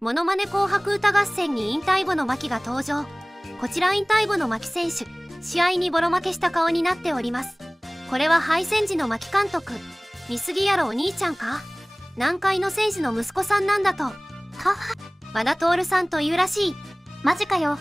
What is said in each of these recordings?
モノマネ紅白歌合戦に引退後の牧が登場。こちら引退後の牧選手試合にボロ負けした顔になっております。これは敗戦時の牧監督見過ぎやろお兄ちゃんか？南海の選手の息子さんなんだと。はは和田徹さんというらしい。マジかよ。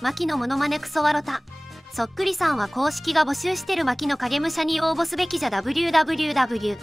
牧のモノマネクソワロタ。そっくりさんは公式が募集してる牧の影武者に応募すべきじゃ WWW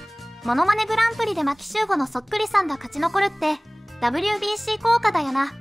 モノマネグランプリで牧秀吾のそっくりさんが勝ち残るって。WBC 効果だよな。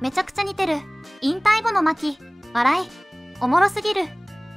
めちゃくちゃ似てる。引退後の牧笑い。おもろすぎる。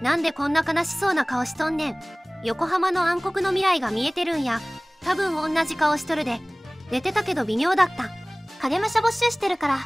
なんでこんな悲しそうな顔しとんねん。横浜の暗黒の未来が見えてるんや。多分同じ顔しとるで。寝てたけど微妙だった。影武者募集してるから。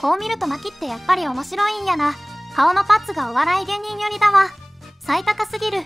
こう見ると牧ってやっぱり面白いんやな。顔のパッツがお笑い芸人寄りだわ。最高すぎる。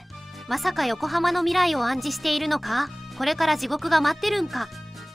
まさか横浜の未来を暗示しているのか？これから地獄が待ってるんか？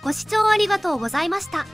ご視聴ありがとうございました